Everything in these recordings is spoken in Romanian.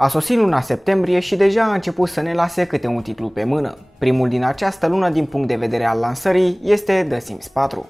A sosit luna septembrie și deja a început să ne lase câte un titlu pe mână. Primul din această lună din punct de vedere al lansării este The Sims 4.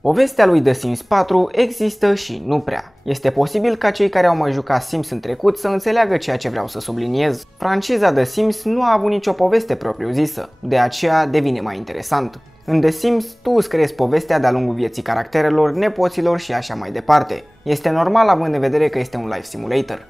Povestea lui The Sims 4 există și nu prea. Este posibil ca cei care au mai jucat Sims în trecut să înțeleagă ceea ce vreau să subliniez. Franciza The Sims nu a avut nicio poveste propriu-zisă, de aceea devine mai interesant. În The Sims, tu îți creezi povestea de-a lungul vieții caracterelor, nepoților și așa mai departe. Este normal având în vedere că este un life simulator.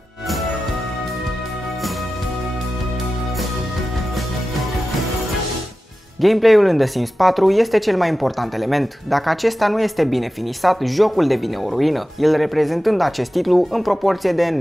Gameplayul în The Sims 4 este cel mai important element. Dacă acesta nu este bine finisat, jocul devine o ruină, el reprezentând acest titlu în proporție de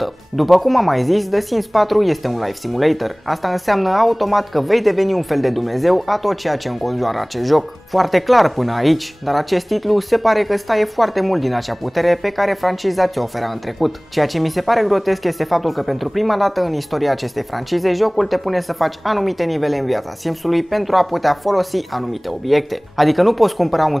95%. După cum am mai zis, The Sims 4 este un life simulator. Asta înseamnă automat că vei deveni un fel de Dumnezeu a tot ceea ce înconjoară acest joc. Foarte clar până aici, dar acest titlu se pare că staie foarte mult din acea putere pe care franciza ți-o ofera în trecut. Ceea ce mi se pare grotesc este faptul că pentru prima dată în istoria acestei francize, jocul te pune să faci anumite nivele în viața Simsului pentru a putea folosi anumite obiecte. Adică nu poți cumpăra un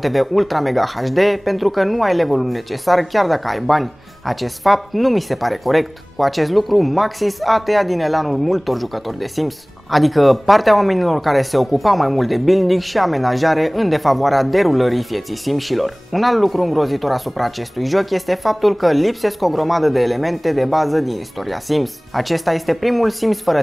TV Ultra Mega HD pentru că nu ai levelul necesar chiar dacă ai bani. Acest fapt nu mi se pare corect. Cu acest lucru, Maxis a tăiat din elanul multor jucători de Sims adică partea oamenilor care se ocupa mai mult de building și amenajare în defavoarea derulării vieții simșilor. Un alt lucru îngrozitor asupra acestui joc este faptul că lipsesc o grămadă de elemente de bază din istoria Sims. Acesta este primul Sims fără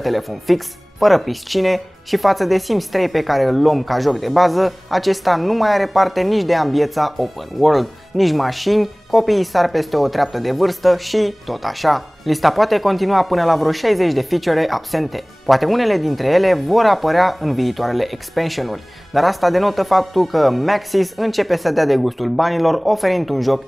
telefon fix, fără piscine și față de Sims 3 pe care îl luăm ca joc de bază, acesta nu mai are parte nici de ambiența open world, nici mașini, copiii sar peste o treaptă de vârstă și tot așa. Lista poate continua până la vreo 60 de feature absente. Poate unele dintre ele vor apărea în viitoarele expansionuri, dar asta denotă faptul că Maxis începe să dea de gustul banilor oferind un joc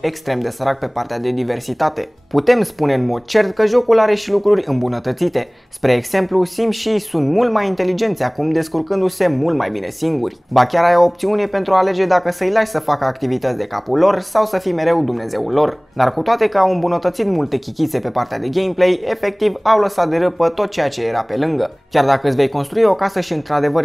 extrem de sărac pe partea de diversitate. Putem spune în mod cert că jocul are și lucruri îmbunătățite. Spre exemplu, Sims și sunt mult mai inteligenți acum descurcându-se mult mai bine singuri. Ba chiar ai o opțiune pentru a alege dacă să-i lași să facă activități de capul lor sau să fii mereu Dumnezeul lor. Dar cu toate că au îmbunătățit multe chichițe pe partea de gameplay, efectiv au lăsat de râpă tot ceea ce era pe lângă. Chiar dacă îți vei construi o casă și într-adevăr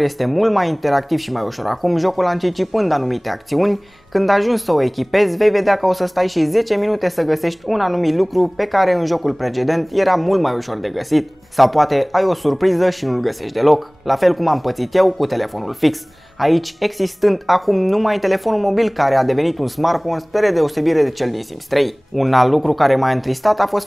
este mult mai interactiv și mai ușor acum, jocul anticipând anumite acțiuni, când ajungi să o echipezi, vei vedea că o să stai și 10 minute să găsești un anumit lucru pe care în jocul precedent era mult mai ușor de găsit. Sau poate ai o surpriză și nu-l găsești deloc, la fel cum am pățit eu cu telefonul fix. Aici existând acum numai telefonul mobil care a devenit un smartphone spre deosebire de cel din Sims 3. Un alt lucru care m-a întristat a fost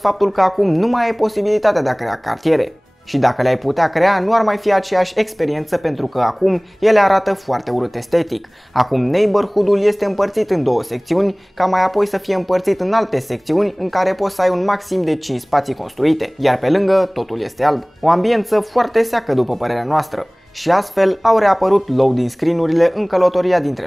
faptul că acum nu mai ai posibilitatea de a crea cartiere. Și dacă le-ai putea crea, nu ar mai fi aceeași experiență pentru că acum ele arată foarte urât estetic. Acum neighborhood-ul este împărțit în două secțiuni, ca mai apoi să fie împărțit în alte secțiuni în care poți să ai un maxim de 5 spații construite, iar pe lângă totul este alb. O ambiență foarte seacă după părerea noastră și astfel au reapărut loading screen-urile în călătoria dintre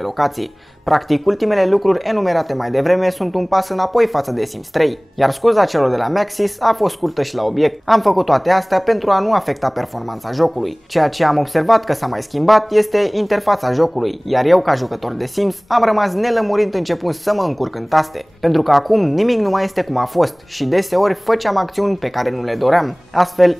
locații. Practic, ultimele lucruri enumerate mai devreme sunt un pas înapoi față de Sims 3, iar scuza celor de la Maxis a fost scurtă și la obiect. Am făcut toate astea pentru a nu afecta performanța jocului. Ceea ce am observat că s-a mai schimbat este interfața jocului, iar eu ca jucător de Sims am rămas nelămurit începând să mă încurc în taste, pentru că acum nimic nu mai este cum a fost și deseori făceam acțiuni pe care nu le doream. Astfel,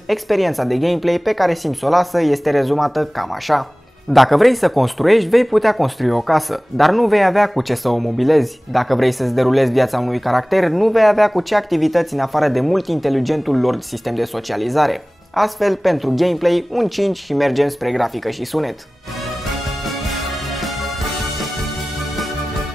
experiența de gameplay pe care Sims o lasă este rezumată cam așa. Dacă vrei să construiești, vei putea construi o casă, dar nu vei avea cu ce să o mobilezi. Dacă vrei să-ți derulezi viața unui caracter, nu vei avea cu ce activități în afară de mult inteligentul lor sistem de socializare. Astfel, pentru gameplay, un 5 și mergem spre grafică și sunet.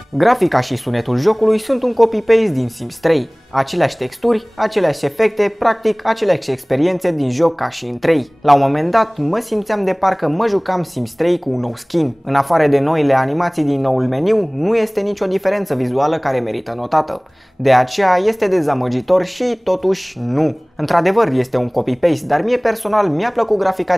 Grafica și sunetul jocului sunt un copy-paste din Sims 3 aceleași texturi, aceleași efecte, practic aceleași experiențe din joc ca și în 3. La un moment dat mă simțeam de parcă mă jucam Sims 3 cu un nou skin. În afară de noile animații din noul meniu, nu este nicio diferență vizuală care merită notată. De aceea este dezamăgitor și totuși nu. Într-adevăr este un copy-paste, dar mie personal mi-a plăcut grafica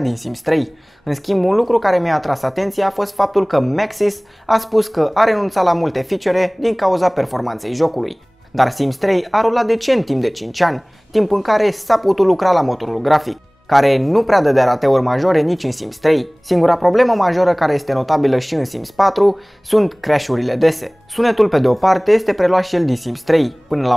din Sims 3. În schimb, un lucru care mi-a atras atenția a fost faptul că Maxis a spus că a renunțat la multe feature din cauza performanței jocului dar Sims 3 a rulat decent timp de 5 ani, timp în care s-a putut lucra la motorul grafic. Care nu prea dă de rateuri majore nici în Sims 3. Singura problemă majoră care este notabilă și în Sims 4 sunt crash-urile dese. Sunetul pe de o parte este preluat și el din Sims 3, până la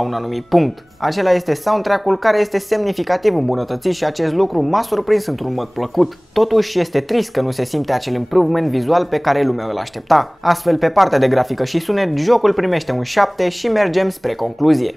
un anumit punct. Acela este soundtrack-ul care este semnificativ îmbunătățit și acest lucru m-a surprins într-un mod plăcut. Totuși este trist că nu se simte acel improvement vizual pe care lumea îl aștepta. Astfel, pe partea de grafică și sunet, jocul primește un 7 și mergem spre concluzie.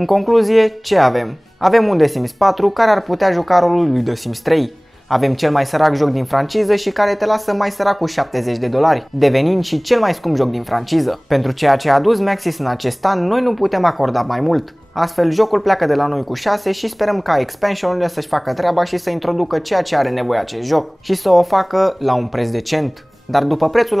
În concluzie, ce avem? Avem un The Sims 4 care ar putea juca rolul lui The Sims 3. Avem cel mai sărac joc din franciză și care te lasă mai sărac cu 70 de dolari, devenind și cel mai scump joc din franciză. Pentru ceea ce a adus Maxis în acest an, noi nu putem acorda mai mult. Astfel, jocul pleacă de la noi cu 6 și sperăm ca expansionurile să-și facă treaba și să introducă ceea ce are nevoie acest joc și să o facă la un preț decent. Dar după prețul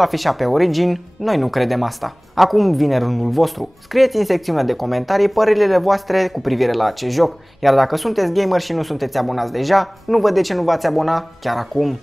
afișat pe Origin, noi nu credem asta. Acum vine rândul vostru. Scrieți în secțiunea de comentarii părerile voastre cu privire la acest joc. Iar dacă sunteți gamer și nu sunteți abonați deja, nu văd de ce nu v-ați abona chiar acum.